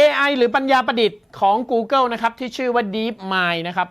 AI หรือปัญญาประดิษฐ์ของ Google นะครับ ที่ชื่อว่า DeepMind นะครับ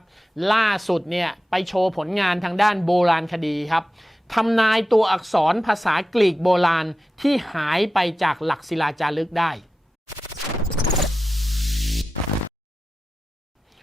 ล่าสุดเนี่ย ไปโชว์ผลงานทางด้านโบราณคดีครับทำนายตัวอักษรภาษากรีกโบราณที่หายไปจากหลักศิลาจารึกได้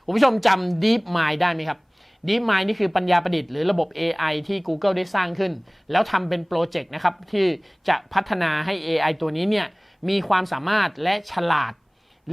คุณผู้ชมจำ DeepMind ได้ไหมครับ DeepMind นี่คือปัญญาประดิษฐ์หรือระบบ AI ที่ Google ได้สร้างขึ้น แล้วทำเป็นโปรเจกต์นะครับ ที่จะพัฒนาให้ AI ตัวนี้เนี่ยมีความสามารถและฉลาด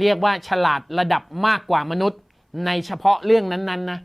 เรียกว่าฉลาดระดับมากกว่ามนุษย์ ในเฉพาะเรื่องนั้นๆนะ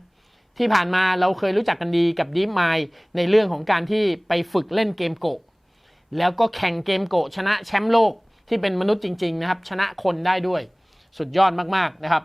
ที่ผ่านมาเราเคยรู้จักกันดีกับ DeepMind ในเรื่องของการที่ไปฝึกเล่นเกมโกะแล้วก็แข่งเกมโกะชนะแชมป์โลกที่เป็นมนุษย์จริง ๆ นะครับ ชนะคนได้ด้วยสุดยอดมากๆนะครับ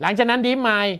หลังจากนั้น DeepMind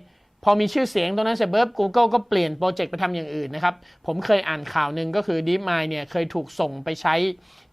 พอมีชื่อเสียงตรงนั้นเสร็จปุ๊บ Google ก็เปลี่ยนโปรเจกต์ไปทำอย่างอื่นนะครับ ผมเคยอ่านข่าวหนึ่งก็คือ DeepMind เนี่ยเคยถูกส่งไปใช้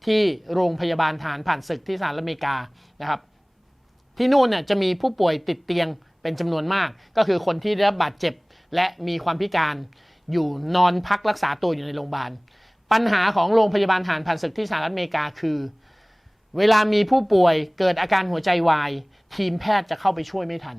ที่โรงพยาบาลฐานผ่านศึกที่สหรัฐอเมริกานะครับ ที่นู่นเนี่ยจะมีผู้ป่วยติดเตียงเป็นจำนวนมาก ก็คือคนที่ได้รับบาดเจ็บและมีความพิการอยู่นอนพักรักษาตัวอยู่ในโรงพยาบาล ปัญหาของโรงพยาบาลฐานผ่านศึกที่สหรัฐอเมริกาคือ เวลามีผู้ป่วยเกิดอาการหัวใจวาย ทีมแพทย์จะเข้าไปช่วยไม่ทัน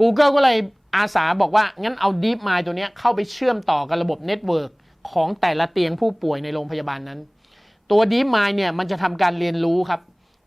Google ก็เลยอาสาบอกว่า งั้นเอา DeepMind ตัวนี้เข้าไปเชื่อมต่อกับระบบเน็ตเวิร์กของแต่ละเตียงผู้ป่วยในโรงพยาบาลนั้น ตัว DeepMind เนี่ยมันจะทำการเรียนรู้ครับ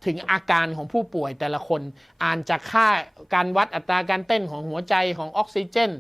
ถึงอาการของผู้ป่วยแต่ละคน อ่านจากค่าการวัดอัตราการเต้นของหัวใจของออกซิเจน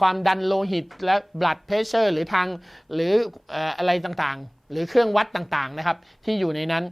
ความดันโลหิตและ blood pressure หรือทางหรือเอ่ออะไรต่างๆ หรือเครื่องวัดต่างๆนะครับที่อยู่ในนั้น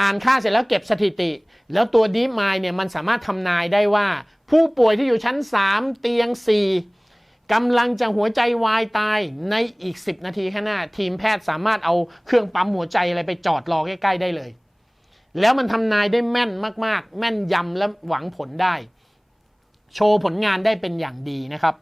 อ่านค่าเสร็จแล้วเก็บสถิติ แล้วตัว DeepMind เนี่ยมันสามารถทำนายได้ว่า ผู้ป่วยที่อยู่ชั้น 3 เตียง 4กำลังจะหัวใจวายตายในอีก 10 นาทีข้างหน้า ทีมแพทย์สามารถเอาเครื่องปั๊มหัวใจอะไรไปจอดรอใกล้ ๆ ได้เลย แล้วมันทำนายได้แม่นมาก ๆ แม่นยำและหวังผลได้ โชว์ผลงานได้เป็นอย่างดีนะครับ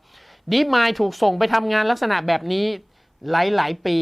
DeepMind ถูกส่งไปทำงานลักษณะแบบนี้หลาย ๆ ปี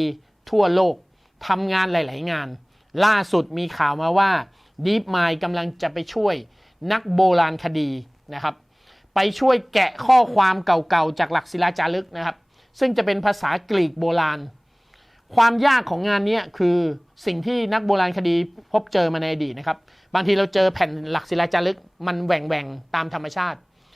ทั่วโลกทำงานหลาย ๆ งาน ล่าสุดมีข่าวมาว่า DeepMind กำลังจะไปช่วยนักโบราณคดีนะครับ ไปช่วยแกะข้อความเก่า ๆ จากหลักศิลาจารึกนะครับ ซึ่งจะเป็นภาษากรีกโบราณ ความยากของงานนี้คือสิ่งที่นักโบราณคดีพบเจอมาในอดีตนะครับ บางทีเราเจอแผ่นหลักศิลาจารึกมันแหว่งแหว่งตามธรรมชาติ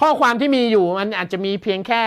ข้อความที่มีอยู่มันอาจจะมีเพียงแค่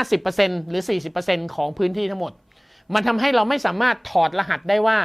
50%หรือ 40%ของพื้นที่ทั้งหมด มันทำให้เราไม่สามารถถอดรหัสได้ว่า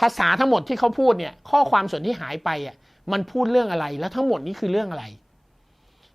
ภาษาทั้งหมดที่เขาพูดเนี่ยข้อความส่วนที่หายไปอะมันพูดเรื่องอะไรแล้วทั้งหมดนี้คือเรื่องอะไร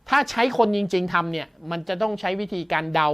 ถ้าใช้คนจริง ๆทำเนี่ย มันจะต้องใช้วิธีการเดา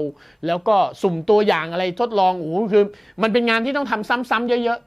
แล้วก็สุ่มตัวอย่างอะไรทดลองโอ้โหคือ มันเป็นงานที่ต้องทำซ้ำๆเยอะ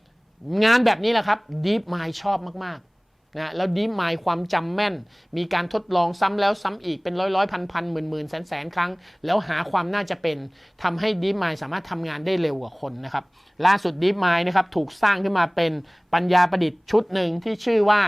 ๆ งานแบบนี้แหละครับ Deep Mind ชอบมากๆนะแล้ว Deep Mind ความจำแม่น มีการทดลองซ้ำแล้วซ้ำอีกเป็นร้อยร้อยพันพันหมื่นหมื่นแสนแสนครั้ง แล้วหาความน่าจะเป็นทำให้ Deep Mind สามารถทำงานได้เร็วกว่าคนนะครับล่าสุด Deep Mind นะครับถูกสร้างขึ้นมาเป็นปัญญาประดิษฐ์ชุดหนึ่งที่ชื่อว่า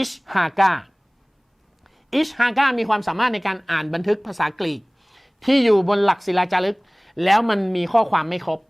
Ish Haga อิชฮาก้ามีความสามารถในการอ่านบันทึกภาษากรีก ที่อยู่บนหลักศิลาจารึก แล้วมันมีข้อความไม่ครบ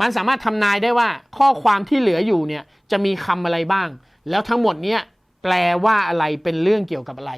มันสามารถทำนายได้ว่าข้อความที่เหลืออยู่เนี่ยจะมีคำอะไรบ้าง แล้วทั้งหมดเนี้ยแปลว่าอะไรเป็นเรื่องเกี่ยวกับอะไร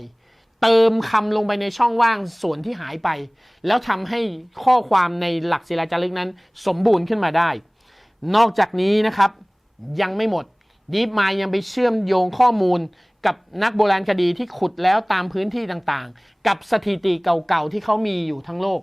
เติมคำลงไปในช่องว่างส่วนที่หายไป แล้วทำให้ข้อความในหลักศิลาจารึกนั้น สมบูรณ์ขึ้นมาได้ นอกจากนี้นะครับยังไม่หมด DeepMind ยังไปเชื่อมโยงข้อมูล กับนักโบราณคดีที่ขุดแล้วตามพื้นที่ต่างๆ กับสถิติเก่าๆที่เขามีอยู่ทั้งโลก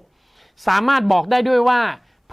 สามารถบอกได้ด้วยว่า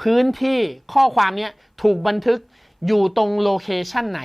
พื้นที่ข้อความนี้ถูกบันทึกอยู่ตรงโลเคชันไหน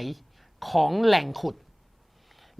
ของแหล่งขุด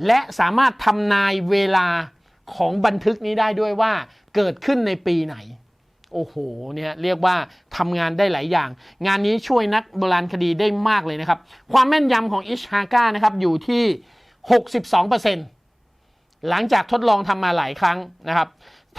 และสามารถทำนายเวลาของบันทึกนี้ได้ด้วยว่าเกิดขึ้นในปีไหน โอ้โหเนี่ยเรียกว่าทำงานได้หลายอย่าง งานนี้ช่วยนักโบราณคดีได้มากเลยนะครับ ความแม่นยำของอิชฮาก้านะครับอยู่ที่ 62%หลังจากทดลองทำมาหลายครั้งนะครับ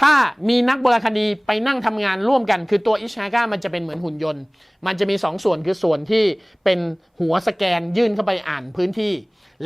ถ้ามีนักโบราณคดีไปนั่งทำงานร่วมกัน คือตัวอิชาก้ามันจะเป็นเหมือนหุ่นยนต์ มันจะมี 2 ส่วนคือส่วนที่เป็นหัวสแกนยื่นเข้าไปอ่านพื้นที่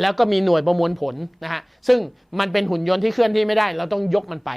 แล้วก็มีหน่วยประมวลผลนะฮะซึ่งมันเป็นหุ่นยนต์ที่เคลื่อนที่ไม่ได้ เราต้องยกมันไป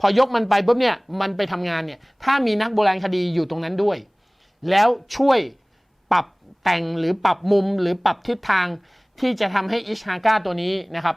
พอยกมันไปปุ๊บเนี่ยมันไปทำงานเนี่ยถ้ามีนักโบราณคดีอยู่ตรงนั้นด้วย แล้วช่วยปรับแต่งหรือปรับมุมหรือปรับทิศทาง ที่จะทำให้อิชฮาก้าตัวนี้นะครับ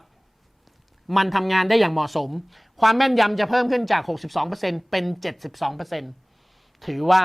มันทำงานได้อย่างเหมาะสม ความแม่นยำจะเพิ่มขึ้นจาก 62%เป็น 72%ถือว่า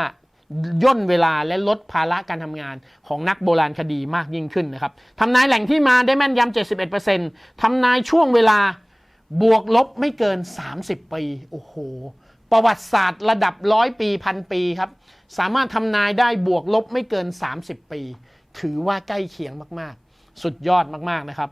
ย่นเวลาและลดภาระการทำงานของนักโบราณคดีมากยิ่งขึ้นนะครับทำนายแหล่งที่มาได้แม่นยำ 71%ทำนายช่วงเวลาบวกลบไม่เกิน 30 ปี โอ้โห ประวัติศาสตร์ระดับร้อยปีพันปีครับ สามารถทำนายได้บวกลบไม่เกิน 30 ปี ถือว่าใกล้เคียงมาก ๆ สุดยอดมากๆนะครับ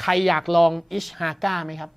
ใครอยากลองอิชฮาก้าไหมครับ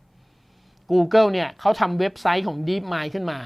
Google เนี่ยเขาทำเว็บไซต์ของ DeepMind ขึ้นมา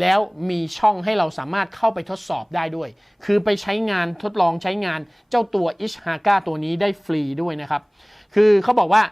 แล้วมีช่องให้เราสามารถเข้าไปทดสอบได้ด้วย คือไปใช้งานทดลองใช้งานเจ้าตัว i s h a g a ตัวนี้ได้ฟรีด้วยนะครับ คือเขาบอกว่า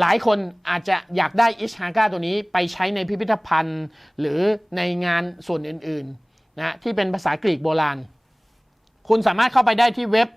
หลายคนอาจจะอยากได้ i s h a g a ตัวนี้ไปใช้ในพิพิธภัณฑ์ หรือในงานส่วนอื่นๆนะที่เป็นภาษากรีกโบราณ คุณสามารถเข้าไปได้ที่เว็บ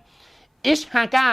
i s h a g a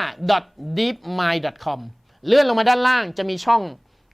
d e e p m i n d c o m เลื่อนลงมาด้านล่างจะมีช่อง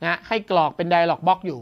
นะให้กรอกเป็น dialog box อยู่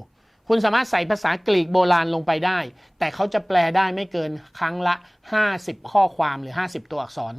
คุณสามารถใส่ภาษากรีกโบราณลงไปได้ แต่เขาจะแปลได้ไม่เกินครั้งละ 50 ข้อความหรือ 50 ตัวอักษร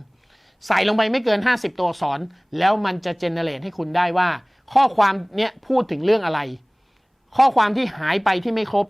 ใส่ลงไปไม่เกิน 50 ตัวอักษร แล้วมันจะเจเนเรตให้คุณได้ว่า ข้อความเนี้ยพูดถึงเรื่องอะไร ข้อความที่หายไปที่ไม่ครบ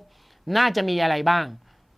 น่าจะมีอะไรบ้าง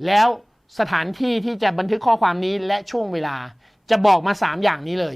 แล้วสถานที่ที่จะบันทึกข้อความนี้และช่วงเวลา จะบอกมา 3 อย่างนี้เลย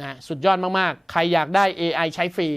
นะสุดยอดมาก ๆ ใครอยากได้ AI ใช้ฟรี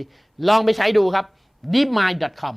ลองไปใช้ดูครับ deepmind.com